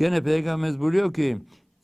Gene Peygamberimiz buyuruyor ki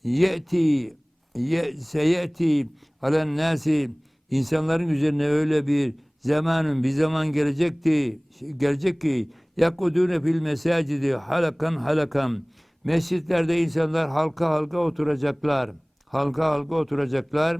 yeti ye, seyeti alen nasi. İnsanların üzerine öyle bir zamanın bir zaman gelecekti gelecek ki yakudune fil mesacidi halakan halakan. Mescitlerde insanlar halka halka oturacaklar halka halka oturacaklar.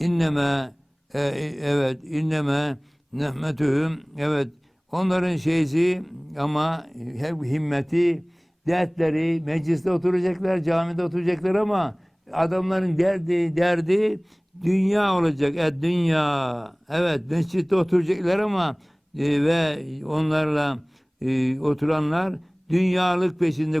İnneme e, evet inneme nehmetühüm evet. Onların şeysi ama hep himmeti dertleri mecliste oturacaklar camide oturacaklar ama adamların derdi derdi dünya olacak. E, dünya. Evet mescitte oturacaklar ama e, ve onlarla e, oturanlar dünyalık peşinde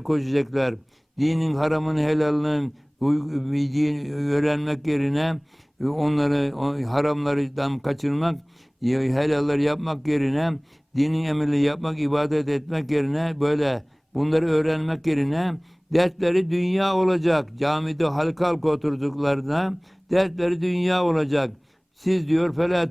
koşacaklar. Dinin haramını helalını din öğrenmek yerine e, onları haramlardan kaçırmak, e, helalleri yapmak yerine dinin emirleri yapmak, ibadet etmek yerine böyle bunları öğrenmek yerine dertleri dünya olacak. Camide halka halka oturduklarında dertleri dünya olacak. Siz diyor fela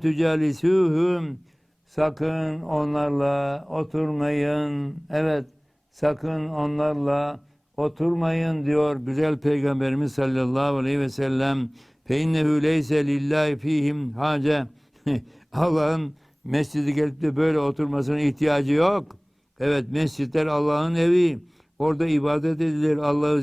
tücalisuhum sakın onlarla oturmayın. Evet sakın onlarla oturmayın diyor güzel peygamberimiz sallallahu aleyhi ve sellem. Fe innehu leyse lillahi fihim hace. Allah'ın mescidi gelip de böyle oturmasına ihtiyacı yok. Evet mescitler Allah'ın evi. Orada ibadet edilir, Allah'ı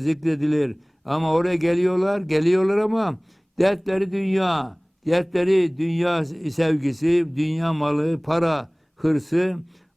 zikredilir. Ama oraya geliyorlar, geliyorlar ama dertleri dünya. Dertleri dünya sevgisi, dünya malı, para, hırsı.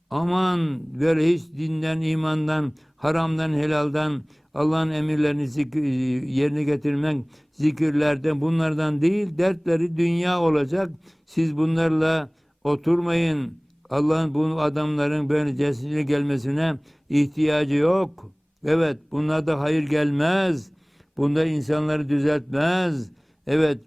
Aman böyle hiç dinden, imandan, haramdan, helaldan, Allah'ın emirlerini zikir, yerine getirmek, zikirlerden, bunlardan değil, dertleri dünya olacak. Siz bunlarla oturmayın. Allah'ın bu adamların böyle cesine gelmesine ihtiyacı yok. Evet, bunlar da hayır gelmez. Bunlar insanları düzeltmez. Evet,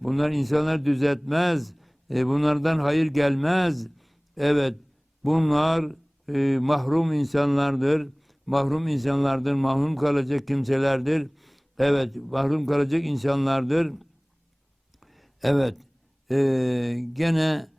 bunlar insanları düzeltmez. E, bunlardan hayır gelmez. Evet, bunlar e, mahrum insanlardır. Mahrum insanlardır, mahrum kalacak kimselerdir. Evet, mahrum kalacak insanlardır. Evet, e, gene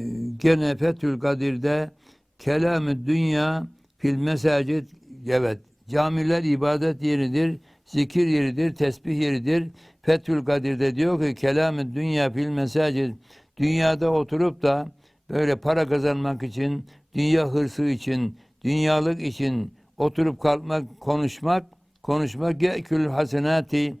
gene Fethül Kadir'de kelamı dünya fil mesacid evet camiler ibadet yeridir, zikir yeridir, tesbih yeridir. Fethül Kadir'de diyor ki kelamı dünya fil mesacid dünyada oturup da böyle para kazanmak için, dünya hırsı için, dünyalık için oturup kalkmak, konuşmak, konuşmak yekül hasenati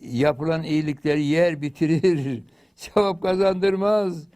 yapılan iyilikleri yer bitirir. Sevap kazandırmaz.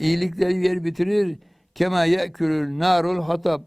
İyilikleri yer bitirir. Kema yekülül narul hatab.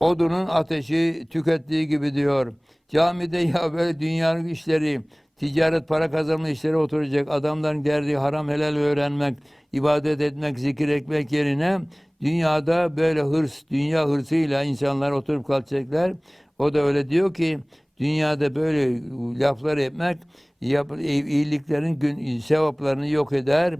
Odunun ateşi tükettiği gibi diyor. Camide ya böyle dünyanın işleri, ticaret para kazanma işleri oturacak. Adamların derdi haram helal öğrenmek, ibadet etmek, zikir etmek yerine dünyada böyle hırs, dünya hırsıyla insanlar oturup kalacaklar. O da öyle diyor ki dünyada böyle laflar etmek iyiliklerin gün, sevaplarını yok eder.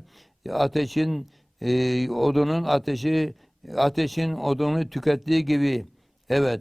Ateşin e, odunun ateşi ateşin odunu tükettiği gibi. Evet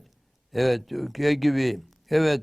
evet gibi. Evet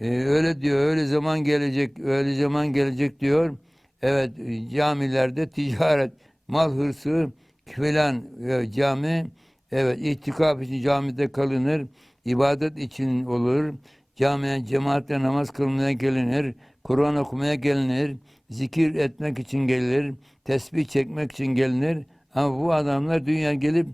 e, öyle diyor öyle zaman gelecek öyle zaman gelecek diyor. Evet camilerde ticaret mal hırsı filan e, cami. Evet itikaf için camide kalınır ibadet için olur camiye cemaatle namaz kılmaya gelinir Kur'an okumaya gelinir zikir etmek için gelir tesbih çekmek için gelinir ama bu adamlar dünya gelip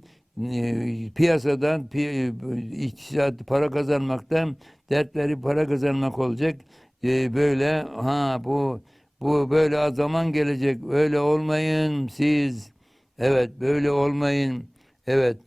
e, piyasadan pi, e, iktisat para kazanmaktan dertleri para kazanmak olacak. E, böyle ha bu bu böyle zaman gelecek. Öyle olmayın siz. Evet böyle olmayın. Evet.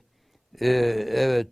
E, evet.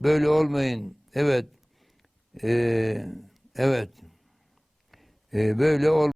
Böyle olmayın. Evet. E, evet. E, böyle ol